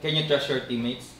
can you trust your teammates?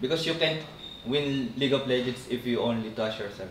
Because you can't win League of Legends if you only trust yourself.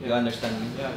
You understand me? Yeah.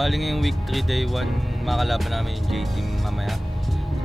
Bali ngayong week 3 day 1 makakalaban namin yung J-team mamaya.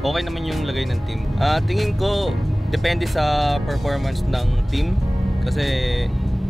Okay naman yung lagay ng team. Ah, tingin ko depende sa performance ng team kasi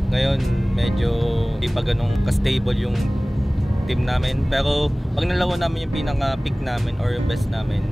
ngayon medyo di pa ganun ka-stable yung team namin. Pero pag nalaro namin yung pinaka-pick namin or yung best namin,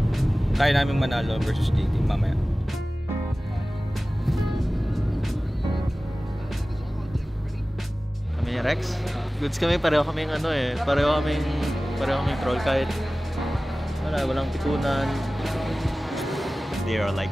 kaya namin manalo versus J-team mamaya. Kami ni Rex. Goods kami, pareho kaming ano eh. Pareho kaming, pareho kaming troll kahit wala, walang pikunan. they are like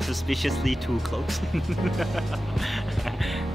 suspiciously too close.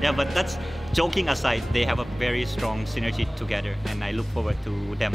yeah, but that's joking aside, they have a very strong synergy together, and I look forward to them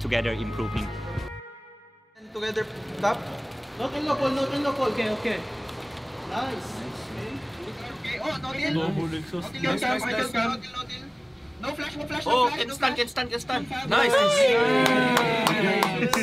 together improving. Together, top. Not in local, not in local. Okay, okay. Nice. Double exhaust. Nice, nice, nice. No flash, no flash, no Oh, flash. can stand, can stand, can stand. Nice.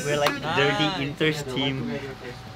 We're like dirty Inter's team.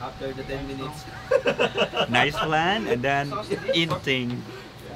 After the 10 minutes. Nice plan, and then inting.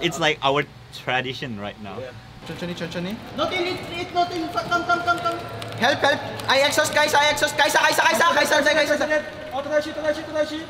It's like our tradition right now. Chonchoni, chonchoni. Not in, it, it, not in. Come, come, come, come. Help, help! I exhaust, Kaisa, I exhaust, Kaisa, Kaisa, Kaisa, Kaisa, Kaisa, Kaisa. Oh, Tadashi, Tadashi, Tadashi.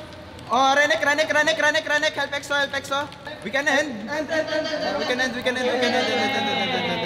Oh, Renek, Renek, Renek, Renek, Renek, help Exo, help Exo. We can end. And, and, and, and, We can end, we can end, we can end, end, end, end, end, end, end, end.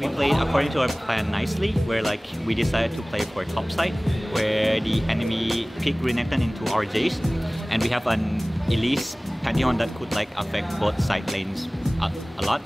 We played according to our plan nicely, where like we decided to play for top side, where the enemy picked Renekton into our Jace, and we have an Elise Pantheon that could like affect both side lanes a, a lot.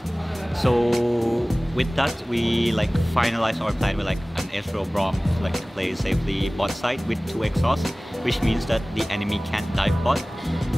So with that, we like finalized our plan with like an Ezreal Braum like to play safely bot side with two exhausts, which means that the enemy can't dive bot.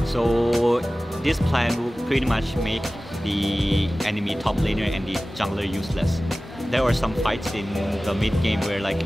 So this plan will pretty much make the enemy top laner and the jungler useless. There were some fights in the mid game where like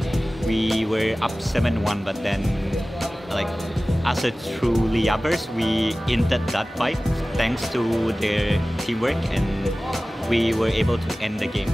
we were up 7-1 but then like as a true Liyabers we ended that fight thanks to their teamwork and we were able to end the game.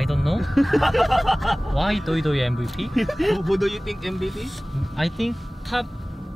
I don't know. Why Doi Doi MVP? Who, who do you think MVP? I think top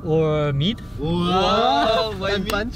or mid. Wow! Why One me? punch.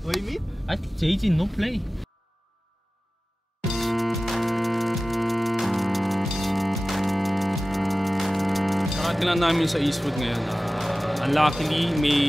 Why me? I think JJ no play. Nakatingnan namin sa Eastwood ngayon. Uh, unluckily, may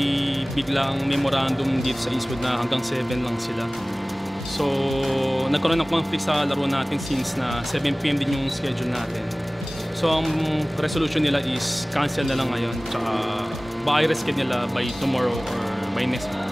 biglang memorandum dito sa Eastwood na hanggang 7 lang sila. So, nagkaroon ng conflict sa laro natin since na 7pm din yung schedule natin. So, ang resolution nila is cancel na lang ngayon. Tsaka, baka i-reschedule nila by tomorrow or by next week.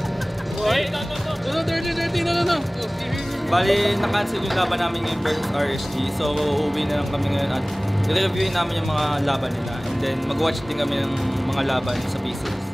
No, no, dirty, dirty, no, no, no. Bali, na-cancel yung laban namin ngayon versus RSG. So, uuwi na lang kami ngayon at i-reviewin namin yung mga laban nila. And then, mag-watch din kami ng mga laban sa PCs.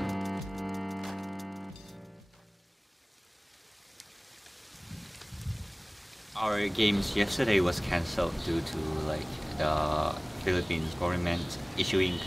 Our games yesterday was cancelled due to like the Philippines government issuing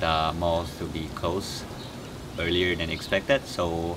the malls to be closed earlier than expected. So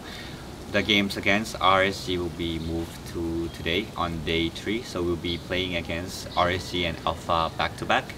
the games against RSG will be moved to today on day three. So we'll be playing against RSG and Alpha back to back.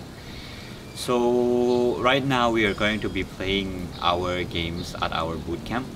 So right now we are going to be playing our games at our boot camp,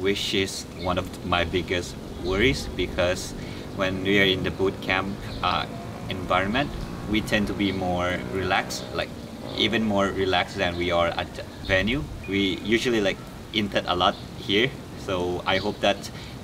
which is one of my biggest worries because when we are in the boot camp uh, environment, we tend to be more relaxed, like even more relaxed than we are at venue. We usually like intet a lot here, so I hope that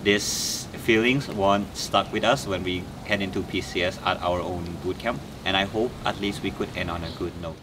these feelings won't stuck with us when we head into PCS at our own boot camp. And I hope at least we could end on a good note.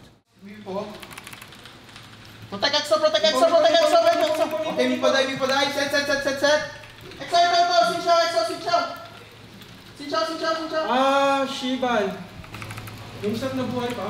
Protect Exo, protect Exo, protect Exo, protect Exo. Okay, mi po die, mi po die. Set, set, set, set, set. Exo, Exo, Exo, switch out, Exo, switch out. Si Chow, si Chow, si Chow. Ah, Shiban. Yung saan nabuhay pa?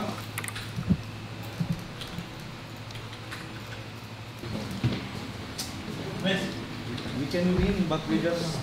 We can win, but we just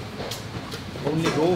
only go.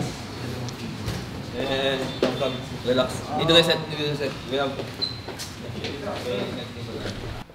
Eh, come, come. Relax. Dito tayo set. Dito tayo set. We have...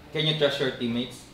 Can you trust your teammates?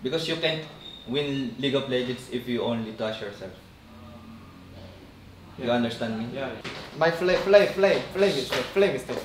Because you can't win League of Legends if you only trust yourself. You understand me? Yeah. My flame, flame, flame, flame is there. Flame is there.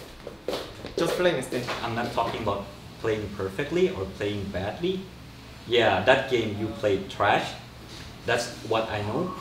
Just flame is there. I'm not talking about playing perfectly or playing badly. Yeah, that game you played trash. That's what I know.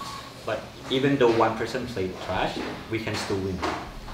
But even though one person played trash, we can still win.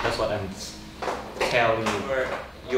That's what I'm telling you. Your,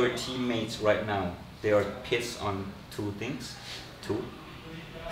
your teammates right now, they are pissed on two things. Two.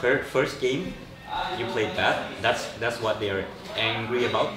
Fir- First game, you played bad. That's that's what they are angry about.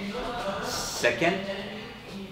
Second,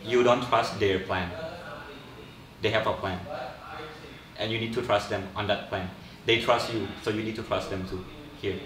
you don't trust their plan. They have a plan and you need to trust them on that plan. They trust you, so you need to trust them too. Here.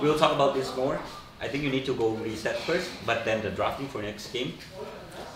We'll talk about this more. I think you need to go reset first, but then the drafting for next game,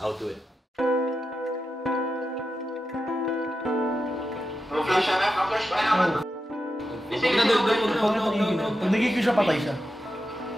I'll do it.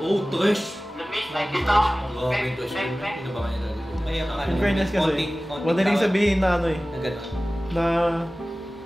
Oh! Grabe yung trash. Ano ba kaya talaga? May ano, In fairness kasi, madaling sabihin na ano eh, Na gano'n. na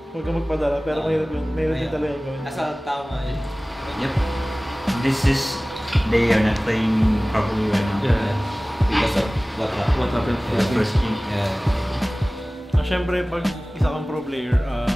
huwag kang magpadala, pero mayroon yun, mayroon din talaga yung gawin. Nasa tao nga yun. Yep. This is they are not playing properly right now. Yeah. Because of what happened. What happened? The first game. Yeah. Ah, Siyempre, pag isa kang pro player, ah,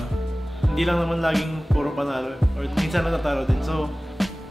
hindi lang naman laging puro panalo or minsan natatalo din. So,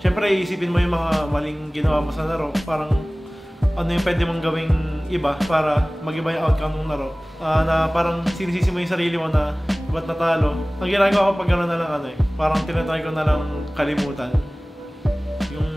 siyempre iisipin mo yung mga maling ginawa mo sa laro, parang ano yung pwede mong gawing iba para mag-iba yung outcome ng laro. Ah, na parang sinisisi mo yung sarili mo na ba't natalo. Ang ginagawa ko pag gano'n na lang ano eh, parang tinatry ko na lang kalimutan yung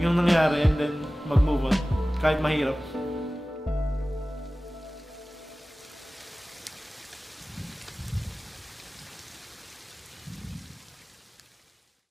yung nangyari and then mag-move on kahit mahirap.